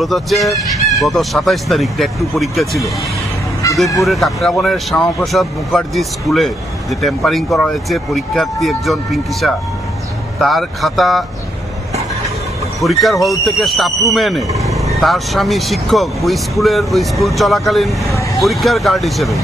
মূলত হচ্ছে গত সাতাইশ তারিখ টেট পরীক্ষা ছিল। উদয়পুরের কাকরাবনের শ্যামাপ্রসাদ মুখার্জি স্কুলে যে টেম্পারিং করা হয়েছে, পরীক্ষার্থী একজন পিঙ্কিসা তার খাতা পরীক্ষার হল থেকে স্টাফ রুমে এনে তার স্বামী শিক্ষক ওই স্কুলের, ওই স্কুল চলাকালীন পরীক্ষার গার্ড হিসেবে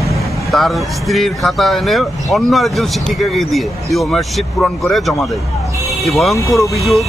তার স্ত্রীর খাতা এনে অন্য আরেকজন শিক্ষিকাকে দিয়ে এই ওমার্কশিট পূরণ করে জমা দেয়। এই ভয়ঙ্কর অভিযোগ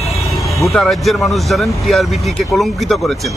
গোটা রাজ্যের মানুষ জানেন টিআরবিটিকে কলঙ্কিত করেছেন।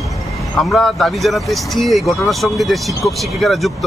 আমরা দাবি জানাতে এসেছি, এই ঘটনার সঙ্গে যে শিক্ষক শিক্ষিকারা যুক্ত,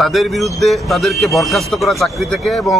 তাদের বিরুদ্ধে তাদেরকে বরখাস্ত করা চাকরি থেকে এবং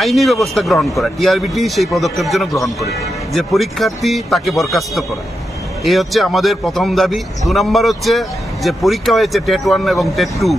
আইনি ব্যবস্থা গ্রহণ করা, টিআরবিটি সেই পদক্ষেপ যেন গ্রহণ করে, যে পরীক্ষার্থী তাকে বরখাস্ত করা। এই হচ্ছে আমাদের প্রথম দাবি। দু নম্বর হচ্ছে যে পরীক্ষা হয়েছে টেট ওয়ান এবং টেট টু,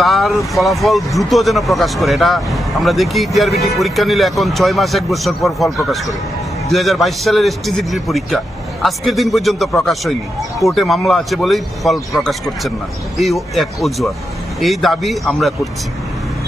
তার ফলাফল দ্রুত যেন প্রকাশ করে। এটা আমরা দেখি, টিআরবিটি পরীক্ষা নিলে এখন ছয় মাস, এক বছর পর ফল প্রকাশ করে। দু হাজার বাইশ সালের এসটিজিটির পরীক্ষা। আজকের দিন পর্যন্ত প্রকাশ হয়নি। কোর্টে মামলা আছে বলেই ফল প্রকাশ করছেন না। এই এক অজুহাত। এই দাবি আমরা করছি।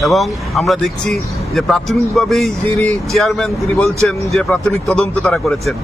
এবং আমরা দেখছি যে প্রাথমিকভাবেই যিনি চেয়ারম্যান, তিনি বলছেন যে প্রাথমিক তদন্ত তারা করেছেন।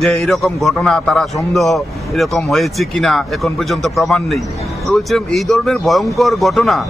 যে এরকম ঘটনা, তারা সন্দেহ এরকম হয়েছে কিনা, এখন পর্যন্ত প্রমাণ নেই। বলছিলাম, এই ধরনের ভয়ঙ্কর ঘটনা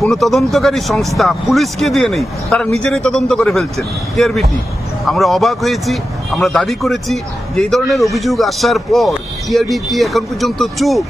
কোনো তদন্তকারী সংস্থা, পুলিশকে দিয়ে নেই। তারা নিজেরাই তদন্ত করে ফেলছেন। টিআরবিটি আমরা অবাক হয়েছি। আমরা দাবি করেছি যে এই ধরনের অভিযোগ আসার পর টিআরবিটি এখন পর্যন্ত চুপ,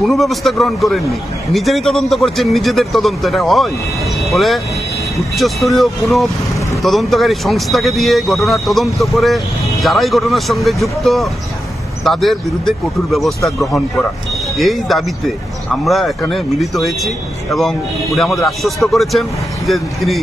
কোনো ব্যবস্থা গ্রহণ করেননি। নিজেরই তদন্ত করছেন, নিজেদের তদন্ত, এটা হয়। ফলে উচ্চস্তরীয় কোনো তদন্তকারী সংস্থাকে দিয়ে ঘটনার তদন্ত করে যারাই ঘটনার সঙ্গে যুক্ত, তাদের বিরুদ্ধে কঠোর ব্যবস্থা গ্রহণ করা। এই দাবিতে আমরা এখানে মিলিত হয়েছি এবং উনি আমাদের আশ্বস্ত করেছেন যে তিনি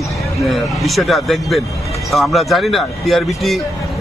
বিষয়টা দেখবেন। আমরা জানি না, টিআরবিটি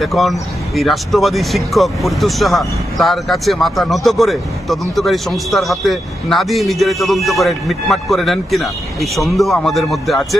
এখন এই রাষ্ট্রবাদী শিক্ষক পরিতোষ সাহা তার কাছে মাথা নত করে তদন্তকারী সংস্থার হাতে না দিয়ে নিজেরাই তদন্ত করে মিটমাট করে নেন কিনা, এই সন্দেহ আমাদের মধ্যে আছে।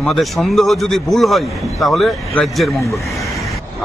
আমাদের সন্দেহ যদি ভুল হয়, তাহলে রাজ্যের মঙ্গল।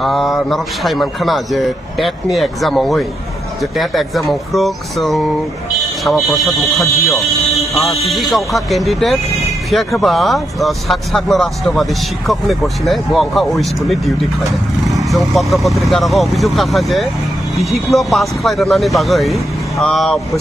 আর narok সাইমান খানা, যে je tet ni exam ongoi je tet exam ongfrok sung sama prasad mukherjee ah tiji kaungkha candidate ফিয়া খেবা সাক সাকনা রাষ্ট্রবাদী গছিনাই bo angkha oi school ni duty khlainai जों पत्र पत्रिकाराव अभियोग काखा जे बिहिग्न पास खालायनानै बागै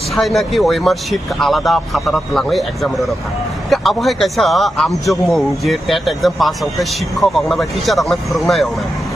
साइनाकि ओएमआर सिट आलादा फातारात लाङै एग्जाम रखा के आबहाय कायसा आमजोग मुं जे टेट एग्जाम पास अंखे शिक्षक अंगना बा टिचार अंगना फोरोंनाय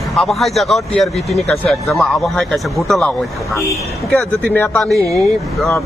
अंगना आबहाय जागाव टिआरबिटि नि कायसा एग्जाम आबहाय कायसा गुटला अंगै थांखा के जति नेतानि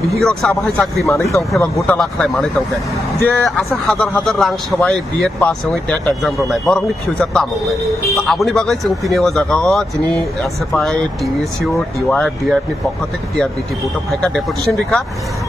बिहिग रक्सा आबहाय चाकरि मानै तंखे बा गुटला खालाय मानै तंखे जे आसा हाजार हाजार रां सबाय बिएड पास अंगै टेट एग्जाम रनाय बरंनि फिउचार तामंनाय তো আপনি বাগাই जों তিনি ও জায়গাও যিনি এসএফআই টিএসইউ টিওয়াইএফ ডিওয়াইএফ নি পক্ষ থেকে টিআরবিটি বুটো ফাইকা ডেপুটেশন রেখা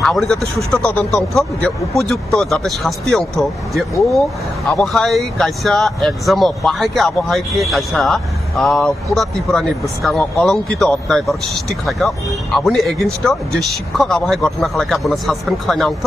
আপনি যাতে সুষ্ঠু তদন্ত অংথ যে উপযুক্ত যাতে শাস্তি অংথ যে ও আবহাই কাইসা এক্সাম বাহাইকে আবহাইকে কাইসা ত্রিপুরানি বিস্কাং কলঙ্কিত অধ্যায় বরক সৃষ্টি খালাইকা আপনি এগেনস্ট যে শিক্ষক আবহাই ঘটনা খালেকে আপনার সাসপেন্ড খালাইনা অংথ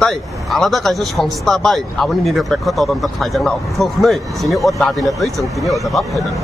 তাই আলাদা কাইসা সংস্থা বাই আপনি নিরপেক্ষ তদন্ত খালাইজাংনা অর্থ হই যিনি ও দাবি না जों তিনি ও জবাব ফাইবেন